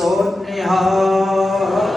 ਸੋ ਨਿਹਾਲ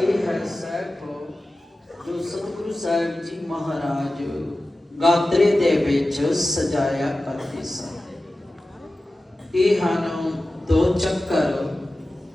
ਇਹ ਹੈ ਸੈਫ ਜੋ ਸਤਿਗੁਰੂ ਸਾਹਿਬ ਜੀ ਮਹਾਰਾਜ ਗਾਦਰੇ ਦੇ ਵਿੱਚ ਸਜਾਇਆ ਕਰਦੇ ਸਨ। ਇਹ ਹਨ ਦੋ ਚੱਕਰ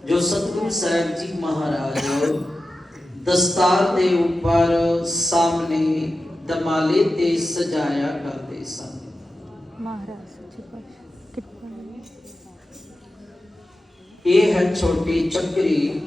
ਜੋ ਸਤਿਗੁਰੂ ਸਾਹਿਬ ਜੀ ਮਹਾਰਾਜ ਦਸਤਾਰ ਦੇ ਉੱਪਰ ਸਾਹਮਣੇ ਦਮਾਲੇ ਤੇ ਸਜਾਇਆ ਕਰਦੇ ਸਨ। ਮਹਾਰਾਜ ਸੱਚੇ ਪਾਤਸ਼ਾਹ। ਇਹ ਹੈ ਛੋਟੀ ਚੱਕਰੀ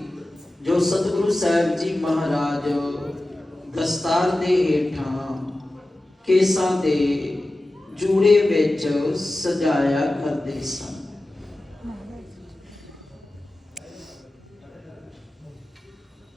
ਜੋ ਸਤਿਗੁਰੂ ਸਾਹਿਬ ਜੀ ਮਹਾਰਾਜ ਦਸਤਾਰ ਦੇ ਹੇਠਾਂ ਕੇਸਾਂ ਦੇ ਜੂੜੇ ਵਿੱਚ ਸਜਾਇਆ ਕਰਦੇ ਸਨ।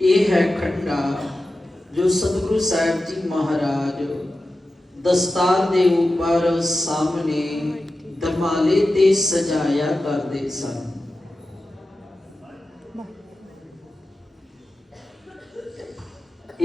ਇਹ ਹੈ ਖੰਡਾ ਜੋ ਸਤਿਗੁਰੂ ਸਾਹਿਬ ਜੀ ਮਹਾਰਾਜ ਦਸਤਾਰ ਦੇ ਉੱਪਰ ਸਾਹਮਣੇ ਦਮਾਲੇ ਤੇ ਸਜਾਇਆ ਕਰਦੇ ਸਨ।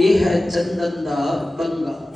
ਇਹ ਹੈ ਚੰਦਨ ਦਾ ਬੰਗਾ।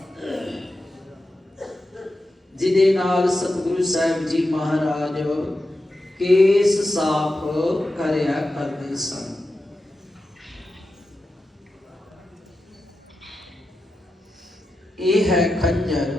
ਜਿਹਦੇ ਨਾਲ ਸਤਿਗੁਰੂ ਸਾਹਿਬ ਜੀ ਮਹਾਰਾਜ ਕੇਸ ਸਾਫ਼ ਕਰਿਆ ਕਰਦੇ ਸਨ। ਇਹ ਹੈ ਖੰਜਰ।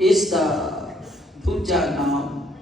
ਇਸ ਦਾ ਦੂਜਾ ਨਾਮ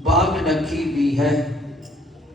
ਬਾਗ ਨਖੀ ਵੀ ਹੈ।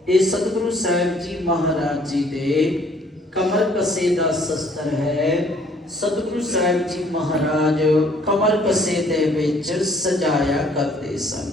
ਇਹ ਸਤਿਗੁਰੂ ਸਾਹਿਬ ਜੀ ਮਹਾਰਾਜ ਜੀ ਦੇ ਕਮਰ ਕਸੇ ਦਾ ਸ਼ਸਤਰ ਹੈ। ਸਤਿਗੁਰੂ ਸਾਹਿਬ ਜੀ ਮਹਾਰਾਜ ਕਮਰ ਕਸੇ ਦੇ ਵਿੱਚ ਸਜਾਇਆ ਕਰਦੇ ਸਨ।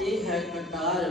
ਇਹ ਹੈ ਕਟਾਰ।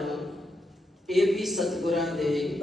ਇਹ ਵੀ ਸਤਿਗੁਰਾਂ ਦੇ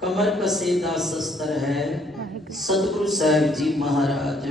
ਕਮਰ ਕਸੇ ਦਾ ਸ਼ਸਤਰ ਹੈ। ਸਤਿਗੁਰੂ ਸਾਹਿਬ ਜੀ ਮਹਾਰਾਜ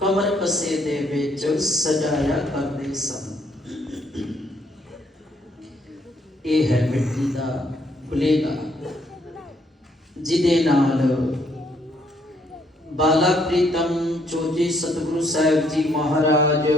ਕਮਰ ਕਸੇ ਦੇ ਵਿੱਚ ਸਜਾਇਆ ਕਰਦੇ ਸਨ। ਇਹ ਹੈ ਮਿੱਟੀ ਦਾ ਫੁਲੇਗਾ ਜਿਹਦੇ ਨਾਲ ਬਾਲਾ ਪ੍ਰੀਤਮ ਚੋਜੀ ਸਤਿਗੁਰੂ ਸਾਹਿਬ ਜੀ ਮਹਾਰਾਜ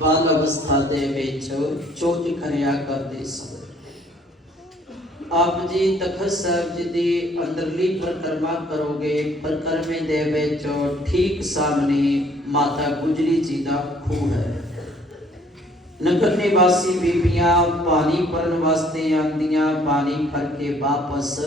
ਬਾਲ ਅਵਸਥਾ ਦੇ ਵਿੱਚ ਚੋਜ ਕਰਿਆ ਕਰਦੇ ਸਨ। ਆਪ ਜੀ ਤਖਤ ਸਾਹਿਬ ਜੀ ਦੀ ਅੰਦਰਲੀ ਪਰਿਕਰਮਾ ਕਰੋਗੇ, ਪਰਿਕਰਮੇ ਦੇ ਵਿੱਚ ਠੀਕ ਸਾਹਮਣੇ ਮਾਤਾ ਗੁਜਰੀ ਜੀ ਦਾ ਖੂਹ ਹੈ। ਨਗਰ ਨਿਵਾਸੀ ਬੀਬੀਆਂ ਪਾਣੀ ਭਰਨ ਵਾਸਤੇ ਆਂਦੀਆਂ ਪਾਣੀ ਭਰ ਕੇ ਵਾਪਸ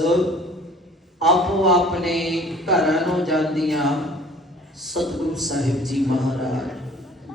ਆਪੋ ਆਪਣੇ ਘਰਾਂ ਨੂੰ ਜਾਂਦੀਆਂ। ਸਤਿਗੁਰੂ ਸਾਹਿਬ ਜੀ ਮਹਾਰਾਜ,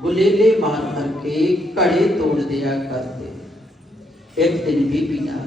ਗੁਲੇਲੇ ਮਾਰ ਕਰਕੇ ਘੜੇ ਤੋੜ ਦਿਆ ਕਰਦੇ। ਇੱਕ ਦਿਨ ਬੀਬੀਆਂ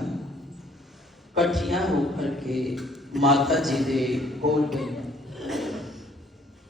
ਇਕੱਠੀਆਂ ਹੋ ਕਰਕੇ ਮਾਤਾ ਜੀ ਦੇ ਕੋਲ ਗਈਆਂ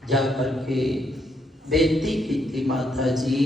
ਜਾ ਕਰਕੇ ਬੇਨਤੀ ਕੀਤੀ ਮਾਤਾ ਜੀ,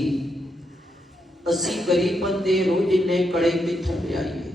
ਅਸੀਂ ਗਰੀਬ ਬੰਦੇ ਰੋਜ਼ ਇੰਨੇ ਕੜੇ ਕਿੱਥੋਂ ਲਿਆਈਏ?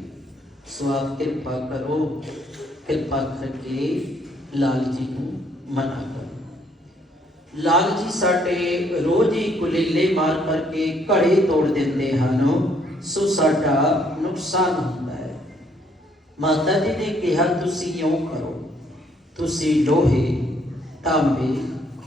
ਸੋ ਆਪ ਕਿਰਪਾ ਕਰੋ, ਕਿਰਪਾ ਕਰਕੇ ਲਾਲ ਜੀ ਨੂੰ ਮਨਾ ਕਰੋ। ਲਾਲ ਜੀ ਸਾਡੇ ਰੋਜ਼ ਹੀ ਕੁਲੀਲੇ ਮਾਰ ਕਰਕੇ ਘੜੇ ਤੋੜ ਦਿੰਦੇ ਹਨ, ਸੋ ਸਾਡਾ ਨੁਕਸਾਨ ਹੁੰਦਾ ਮਾਤਾ ਜੀ ਨੇ ਕਿਹਾ, ਤੁਸੀਂ ਇਉਂ ਕਰੋ। ਤੁਸੀਂ ਲੋਹੇ, ਤਾਂਬੇ,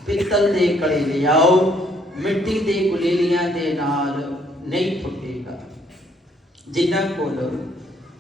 ਪਿੱਤਲ ਦੇ ਕੜੇ ਲਿਆਓ, ਮਿੱਟੀ ਦੇ ਗੁਲੇਲੀਆਂ ਦੇ ਨਾਲ ਨਹੀਂ ਫੁੱਟੇਗਾ। ਜਿਨ੍ਹਾਂ ਕੋਲ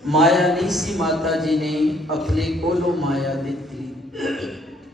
ਮਾਇਆ ਨਹੀਂ ਸੀ, ਮਾਤਾ ਜੀ ਨੇ ਆਪਣੇ ਕੋਲੋਂ ਮਾਇਆ ਦਿੱਤੀ।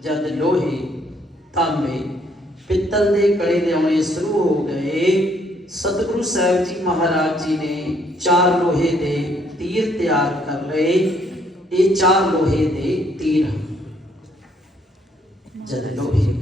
ਜਦ ਲੋਹੇ, ਤਾਂਬੇ, ਪਿੱਤਲ ਦੇ ਕੜੇ ਲਿਆਉਣੇ ਸ਼ੁਰੂ ਹੋ ਗਏ ਸਤਿਗੁਰੂ ਸਾਹਿਬ ਜੀ ਮਹਾਰਾਜ ਜੀ ਨੇ ਚਾਰ ਲੋਹੇ ਦੇ ਤੀਰ ਤਿਆਰ ਕਰ ਲਏ। ਇਹ ਚਾਰ ਲੋਹੇ ਦੇ ਤੀਰ ਜਦ ਲੋਹੇ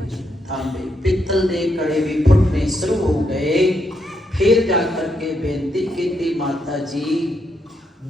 ਤਾਂਬੇ ਪਿੱਤਲ ਦੇ ਕੜੇ ਵੀ ਫੁੱਟਣੇ ਸ਼ੁਰੂ ਹੋ ਗਏ, ਫਿਰ ਜਾ ਕਰਕੇ ਬੇਨਤੀ ਕੀਤੀ, ਮਾਤਾ ਜੀ,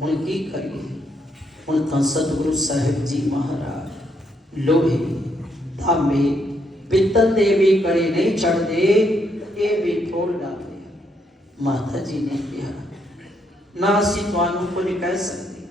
ਹੁਣ ਕੀ ਕਰੀਏ? ਹੁਣ ਤਾਂ ਸਤਿਗੁਰੂ ਸਾਹਿਬ ਜੀ ਮਹਾਰਾਜ ਲੋਹੇ, ਤਾਂਬੇ, ਪਿੱਤਲ ਦੇ ਵੀ ਕੜੇ ਨਹੀਂ ਛੱਡਦੇ, ਇਹ ਵੀ ਖੋਲ ਡਾਲਦੇ ਮਾਤਾ ਜੀ ਨੇ ਕਿਹਾ, ਨਾ ਅਸੀਂ ਤੁਹਾਨੂੰ ਕੁਝ ਕਹਿ ਸਕਦੇ,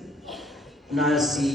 ਨਾ ਅਸੀਂ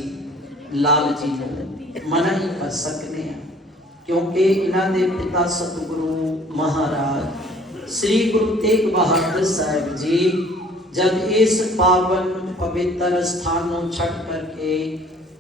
ਲਾਲ ਜੀ ਨੂੰ ਮਨਾ ਹੀ ਕਰ ਸਕਦੇ ਹਾਂ, ਕਿਉਂਕਿ ਇਹਨਾਂ ਦੇ ਪਿਤਾ ਸਤਿਗੁਰੂ ਮਹਾਰਾਜ, ਸ੍ਰੀ ਗੁਰੂ ਤੇਗ ਬਹਾਦਰ ਸਾਹਿਬ ਜੀ ਜਦ ਇਸ ਪਾਵਨ ਪਵਿੱਤਰ ਸਥਾਨ ਨੂੰ ਛੱਡ ਕਰਕੇ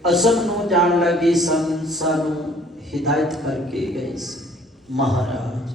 ਅਸਲ ਨੂੰ ਜਾਣ ਲੱਗੇ ਸਨ, ਸਾਨੂੰ ਹਿਦਾਇਤ ਕਰਕੇ ਗਏ ਸੀ। ਮਹਾਰਾਜ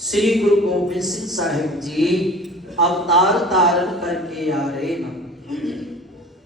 ਸ੍ਰੀ ਗੁਰੂ ਗੋਬਿੰਦ ਸਿੰਘ ਸਾਹਿਬ ਜੀ ਅਵਤਾਰ ਧਾਰਨ ਕਰਕੇ ਆ ਰਹੇ ਨੇ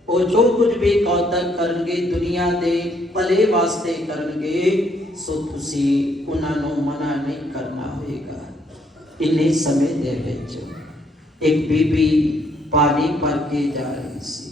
ਉਹ ਜੋ ਕੁਝ ਵੀ ਕੌਤਕ ਕਰਨਗੇ, ਦੁਨੀਆ ਦੇ ਭਲੇ ਵਾਸਤੇ ਕਰਨਗੇ, ਸੋ ਤੁਸੀਂ ਉਹਨਾਂ ਨੂੰ ਮਨਾ ਨਹੀਂ ਕਰਨਾ ਹੋਏਗਾ। ਇੰਨੇ ਸਮੇਂ ਦੇ ਵਿੱਚ ਇੱਕ ਬੀਬੀ ਪਾਣੀ ਭਰ ਕੇ ਜਾ ਰਹੀ ਸੀ।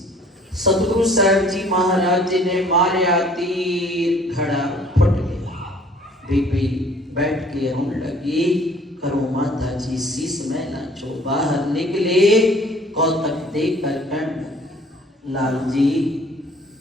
ਸਤਿਗੁਰੂ ਸਾਹਿਬ ਜੀ ਮਹਾਰਾਜ ਜੀ ਨੇ ਮਾਰਿਆ ਤੀਰ ਖੜਾ ਫੁੱਟ ਗਿਆ। ਬੀਬੀ ਬੈਠ ਕੇ ਰੋਣ ਲੱਗੀ। ਕਰੋ ਮਾਤਾ ਜੀ ਸੀਸ ਮਹਿਲਾ ਚੋਂ ਬਾਹਰ ਨਿਕਲੇ ਕੌਤਕ ਦੇ ਕਰ ਕਹਿਣ ਲੱਗੇ ਲਾਲ ਜੀ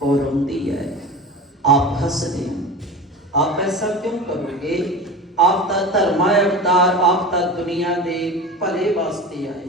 ਉਹ ਰੋਂਦੀ ਹੈ ਆਪ ਹੱਸਦੇ ਹੋ आप ऐसा क्यों करोगे आप ਤਾਂ ਧਰਮਾ ਅਵਤਾਰ ਆਪ ਤਾਂ ਦੁਨੀਆ ਦੇ ਭਲੇ ਵਾਸਤੇ ਆਏ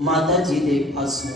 ਮਾਤਾ ਜੀ ਦੇ ਪਾਸੋਂ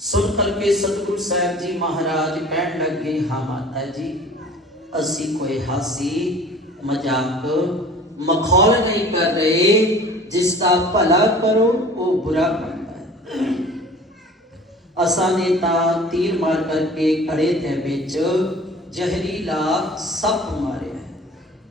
ਸੁਣ ਕਰਕੇ ਸਤਿਗੁਰੂ ਸਾਹਿਬ ਜੀ ਮਹਾਰਾਜ ਕਹਿਣ ਲੱਗੇ ਹਾਂ ਮਾਤਾ ਜੀ ਅਸੀਂ ਕੋਈ ਹਾਸੀ ਮਜ਼ਾਕ ਮਖੌਲ ਨਹੀਂ ਕਰ ਰਹੇ, ਜਿਸ ਦਾ ਭਲਾ ਕਰੋ, ਉਹ ਬੁਰਾ ਕਰਦਾ ਹੈ। ਅਸਾਂ ਨੇ ਤਾਂ ਤੀਰ ਮਾਰ ਕਰਕੇ ਕੜੇ ਦੇ ਵਿੱਚ, ਜ਼ਹਿਰੀਲਾ ਸੱਪ ਮਾਰਿਆ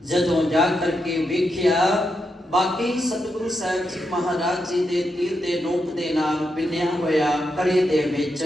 ਜਦੋਂ ਜਾ ਕਰਕੇ ਵੇਖਿਆ ਬਾਕੀ ਸਤਿਗੁਰੂ ਸਾਹਿਬ ਜੀ ਮਹਾਰਾਜ ਜੀ ਦੇ ਤੀਰ ਦੇ ਨੋਕ ਦੇ ਨਾਲ ਪਿੰਨਿਆ ਹੋਇਆ ਕੜੇ ਦੇ ਵਿੱਚ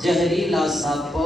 ਜ਼ਹਿਰੀਲਾ ਸੱਪ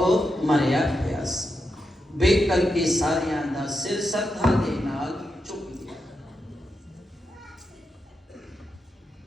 ਮਰਿਆ ਹੋਇਆ ਸੀ। ਵੇਖ ਕਰਕੇ ਸਾਰਿਆਂ ਦਾ ਸਿਰ ਸਰਧਾ ਦੇ ਨਾਲ ਝੁਕ ਗਿਆ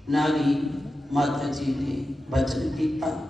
ਨਾਨੀ ਮਾਤਾ ਜੀ ਨੇ ਬਚਨ ਕੀਤਾ।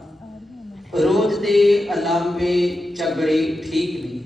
ਰੋਜ਼ ਦੇ ਅਲਾਂਬੇ ਝਗੜੇ ਠੀਕ ਨਹੀਂ।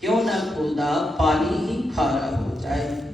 ਕਿਉਂ ਨਾ ਖੁਦਾ ਪਾਣੀ ਹੀ ਖਾਰਾ ਹੋ ਜਾਏ।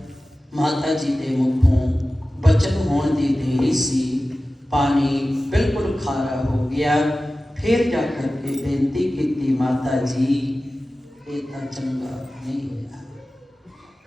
ਮਾਤਾ ਜੀ ਦੇ ਮੁਖੋਂ ਬਚਨ ਹੋਣ ਦੀ ਦੇਰੀ ਸੀ। ਪਾਣੀ ਬਿਲਕੁਲ ਖਾਰਾ ਹੋ ਗਿਆ। ਫਿਰ ਜਾ ਕਰਕੇ ਬੇਨਤੀ ਕੀਤੀ, ਮਾਤਾ ਜੀ, ਇਹ ਤਾਂ ਚੰਗਾ ਨਹੀਂ ਹੋਇਆ।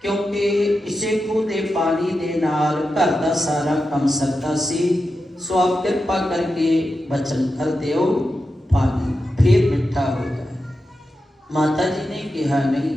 ਕਿਉਂਕਿ ਇਸੇ ਖੂਹ ਦੇ ਪਾਣੀ ਦੇ ਨਾਲ ਘਰ ਦਾ ਸਾਰਾ ਕੰਮ ਸਰਦਾ ਸੀ, ਸੋ ਆਪ ਕਿਰਪਾ ਕਰਕੇ ਬਚਨ ਕਰ ਦਿਓ, ਪਾਣੀ ਫੇਰ ਮਿੱਠਾ ਹੋ ਜਾਏ। ਮਾਤਾ ਜੀ ਨੇ ਕਿਹਾ, ਨਹੀਂ,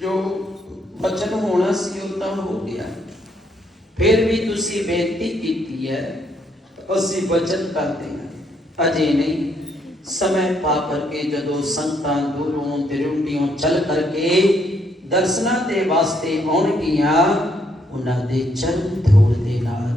ਜੋ ਬਚਨ ਹੋਣਾ ਸੀ ਉਹ ਤਾਂ ਹੋ ਗਿਆ। ਫਿਰ ਵੀ ਤੁਸੀਂ ਬੇਨਤੀ ਕੀਤੀ ਹੈ, ਅਸੀਂ ਬਚਨ ਕਰਦੇ ਹਾਂ ਅਜੇ ਨਹੀਂ, ਸਮੇਂ ਪਾ ਕਰਕੇ ਜਦੋਂ ਸੰਤਾਂ ਦੂਰੋਂ ਤਿਰੁੰਡੀਆਂ ਚਲ ਕਰਕੇ ਦਰਸ਼ਨਾਂ ਦੇ ਵਾਸਤੇ ਆਉਣਗੀਆਂ ਉਹਨਾਂ ਦੇ ਚਰਨ ਧੂੜ ਦੇ ਨਾਲ।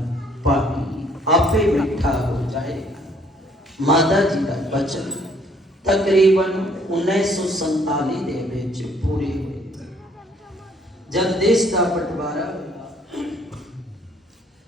ਪਾਣੀ ਆਪੇ ਮਿੱਠਾ ਹੋ ਜਾਏਗਾ ਮਾਤਾ ਜੀ ਦਾ ਬਚਨ ਤਕਰੀਬਨ 1947 ਦੇ ਵਿੱਚ ਪੂਰੇ ਹੋਏ। ਜਦ ਦੇਸ਼ ਦਾ ਪਟਵਾਰਾ ਹੋਇਆ,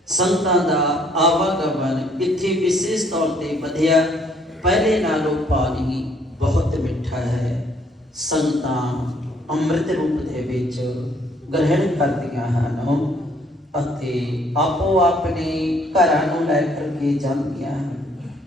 ਸੰਤਾਂ ਦਾ ਆਵਾਗਮਨ ਇੱਥੇ ਵਿਸ਼ੇਸ਼ ਤੌਰ ਤੇ ਵਧਿਆ। ਪਹਿਲੇ ਨਾਲੋਂ ਪਾਣੀ ਬਹੁਤ ਮਿੱਠਾ ਹੈ। ਸੰਤਾਂ ਅੰਮ੍ਰਿਤ ਰੂਪ ਦੇ ਵਿੱਚ ਗ੍ਰਹਿਣ ਕਰਦੀਆਂ ਹਨ ਅਤੇ ਆਪੋ ਆਪਣੇ ਘਰਾਂ ਨੂੰ ਲੈ ਕਰਕੇ ਜਾਂਦੀਆਂ ਹਨ।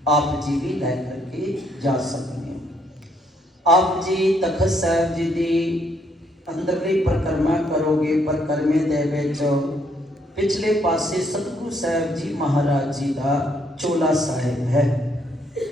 ਆਪ ਜੀ ਵੀ ਲੈ ਕਰਕੇ ਜਾ ਸਕਦੇ ਹੋ ਆਪ ਜੀ ਤਖਤ ਸਾਹਿਬ ਜੀ ਦੀ ਅੰਦਰਲੀ ਪਰਿਕਰਮਾ ਕਰੋਗੇ, ਪਰਿਕਰਮੇ ਦੇ ਵਿੱਚ ਪਿਛਲੇ ਪਾਸੇ ਸਤਿਗੁਰੂ ਸਾਹਿਬ ਜੀ ਮਹਾਰਾਜ ਜੀ ਦਾ ਚੋਲਾ ਸਾਹਿਬ ਹੈ,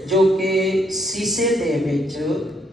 ਜੋ ਕਿ ਸੀਸੇ ਦੇ ਵਿੱਚ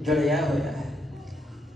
ਜੜਿਆ ਹੋਇਆ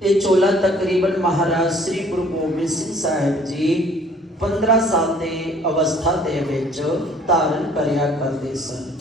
ਇਹ ਚੋਲਾ ਤਕਰੀਬਨ ਮਹਾਰਾਜ ਸ੍ਰੀ ਗੁਰੂ ਗੋਬਿੰਦ ਸਿੰਘ ਸਾਹਿਬ ਜੀ 15 ਸਾਲ ਦੇ ਅਵਸਥਾ ਦੇ ਵਿੱਚ ਧਾਰਨ ਕਰਿਆ ਕਰਦੇ ਸਨ।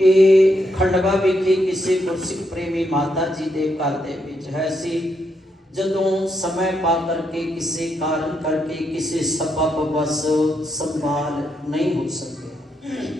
ਇਹ ਖੰਡਵਾ ਵਿਖੇ ਕਿਸੇ ਗੁਰਸਿੱਖ ਪ੍ਰੇਮੀ ਮਾਤਾ ਜੀ ਦੇ ਘਰ ਦੇ ਵਿੱਚ ਹੈ ਸੀ। ਜਦੋਂ ਸਮੇਂ ਪਾ ਕਰਕੇ ਕਿਸੇ ਕਾਰਨ ਕਰਕੇ ਕਿਸੇ ਸਬਬ ਬਸ ਸੰਭਾਲ ਨਹੀਂ ਹੋ ਸਕੇ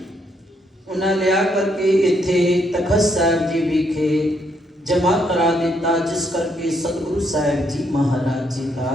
ਉਹਨਾਂ ਲਿਆ ਕਰਕੇ ਇੱਥੇ ਤਖਤ ਸਾਹਿਬ ਜੀ ਵਿਖੇ ਜਮਾ ਕਰਾ ਦਿੱਤਾ, ਜਿਸ ਕਰਕੇ ਸਤਿਗੁਰੂ ਸਾਹਿਬ ਜੀ ਮਹਾਰਾਜ ਜੀ ਦਾ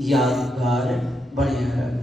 ਯਾਦਗਾਰ ਬਣਿਆ ਰਹੇ।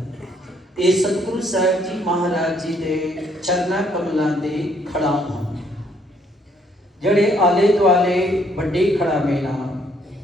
ਇਹ ਸਤਿਗੁਰੂ ਸਾਹਿਬ ਜੀ ਮਹਾਰਾਜ ਜੀ ਦੇ ਚਰਨਾ ਕਮਲਾਂ ਦੇ ਖੜਾਉ ਹਨ। ਜਿਹੜੇ ਆਲੇ ਦੁਆਲੇ ਵੱਡੇ ਖੜਾਵੇਂ ਨਾਲ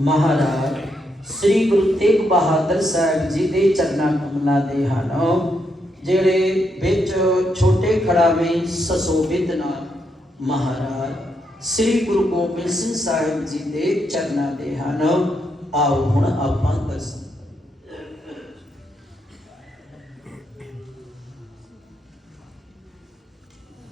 ਮਹਾਰਾਜ ਸ੍ਰੀ ਗੁਰੂ ਤੇਗ ਬਹਾਦਰ ਸਾਹਿਬ ਜੀ ਦੇ ਚਰਨਾ ਕਮਲਾਂ ਦੇ ਹਨ, ਜਿਹੜੇ ਵਿੱਚ ਛੋਟੇ ਖੜਾਵੇਂ ਸਸੋਭਿਤ ਨਾਲ ਮਹਾਰਾਜ ਸ੍ਰੀ ਗੁਰੂ ਗੋਬਿੰਦ ਸਿੰਘ ਸਾਹਿਬ ਜੀ ਦੇ ਚਰਨਾਂ ਦੇ ਹਨ। ਆਓ ਹੁਣ ਆਪਾਂ ਦਰਸ਼ਨ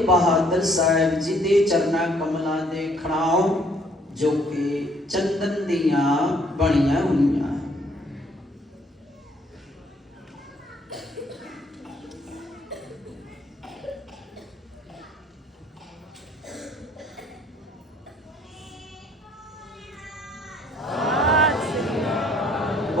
ਤੇਗ ਬਹਾਦਰ ਸਾਹਿਬ ਜੀ ਦੇ ਚਰਨਾ ਕਮਲਾਂ ਦੇ ਖੜਾਓ, ਜੋ ਕਿ ਚੰਦਨ ਦੀਆਂ ਬਣੀਆਂ ਹੋਈਆਂ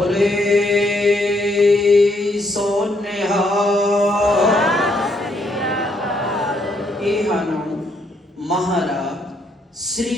Olé!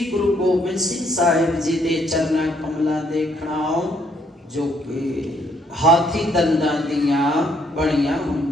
ਸ੍ਰੀ ਗੁਰੂ ਗੋਬਿੰਦ ਸਿੰਘ ਸਾਹਿਬ ਜੀ ਦੇ ਚਰਨਾਂ ਕਮਲਾਂ ਦੇ ਖਣਾਓ ਜੋ ਕਿ ਹਾਥੀ ਦੰਦਾਂ ਦੀਆਂ ਬਣੀਆਂ ਹੋਈਆਂ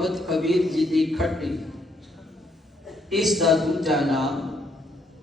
ਭਗਤ ਕਬੀਰ ਜੀ ਦੀ ਖੱਟੀ। ਇਸ ਦਾ ਦੂਜਾ ਨਾਮ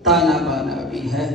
ਤਾਨਾ ਬਾਨਾ ਵੀ ਹੈ,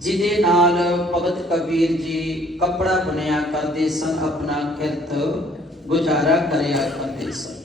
ਜਿਹਦੇ ਨਾਲ ਭਗਤ ਕਬੀਰ ਜੀ ਕੱਪੜਾ ਬਣਿਆ ਕਰਦੇ ਸਨ, ਆਪਣਾ ਕਿਰਤ ਗੁਜ਼ਾਰਾ ਕਰਿਆ ਕਰਦੇ ਸਨ।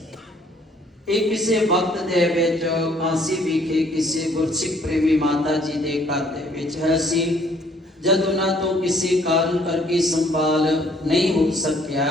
ਇਹ ਕਿਸੇ ਵਕਤ ਦੇ ਵਿੱਚ ਕਾਂਸੀ ਵਿਖੇ ਕਿਸੇ ਗੁਰਸਿੱਖ ਪ੍ਰੇਮੀ ਮਾਤਾ ਜੀ ਦੇ ਘਰ ਦੇ ਵਿੱਚ ਹੈ ਸੀ, ਜਦ ਉਹਨਾਂ ਤੋਂ ਕਿਸੇ ਕਾਰਨ ਕਰਕੇ ਸੰਭਾਲ ਨਹੀਂ ਹੋ ਸਕਿਆ।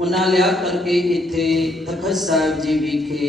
ਉਹਨਾਂ ਲਿਆ ਕਰਕੇ ਇੱਥੇ ਤਖਤ ਸਾਹਿਬ ਜੀ ਵਿਖੇ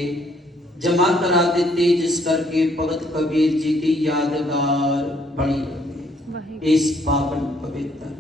ਜਮਾ ਕਰਾ ਦਿੱਤੀ ਜਿਸ ਕਰਕੇ ਭਗਤ ਕਬੀਰ ਜੀ ਦੀ ਯਾਦਗਾਰ ਬਣੀ ਰਹੇ ਇਸ ਪਾਵਨ ਪਵਿੱਤਰ।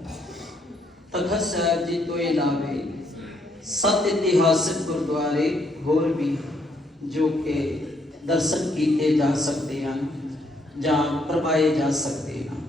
ਤਖਤ ਸਾਹਿਬ ਜੀ ਤੋਂ ਇਲਾਵੇ ਸੱਤ ਇਤਿਹਾਸਕ ਗੁਰਦੁਆਰੇ ਹੋਰ ਵੀ ਜੋ ਕਿ ਦਰਸ਼ਨ ਕੀਤੇ ਜਾ ਸਕਦੇ ਹਨ ਜਾਂ ਪ੍ਰਵਾਏ ਜਾ ਸਕਦੇ ਹਨ।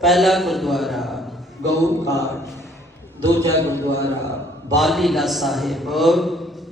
ਪਹਿਲਾ ਗੁਰਦੁਆਰਾ ਗਊ ਘਾਟ ਦੂਜਾ ਗੁਰਦੁਆਰਾ ਬਾਲੀਲਾ ਸਾਹਿਬ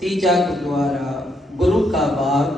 ਤੀਜਾ ਗੁਰਦੁਆਰਾ ਗੁਰੂ ਕਾ ਬਾਗ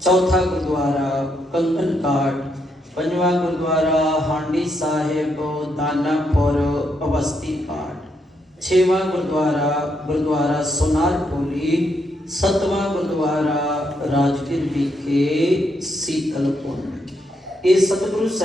ਚੌਥਾ ਗੁਰਦੁਆਰਾ ਕੰਗਨ ਘਾਟ ਪੰਜਵਾਂ ਗੁਰਦੁਆਰਾ ਹਾਂਡੀ ਸਾਹਿਬ ਦਾਨਾਪੁਰ ਅਵਸਥੀ ਘਾਟ ਛੇਵਾਂ ਗੁਰਦੁਆਰਾ ਗੁਰਦੁਆਰਾ ਸੋਨਾਰਪੁਰੀ ਸਤਵਾਂ ਗੁਰਦੁਆਰਾ ਰਾਜਗੀਰ ਵਿਖੇ ਸੀਤਲਪੁਰ ਇਹ ਸਤਿਗੁਰੂ ਸਾਹਿਬ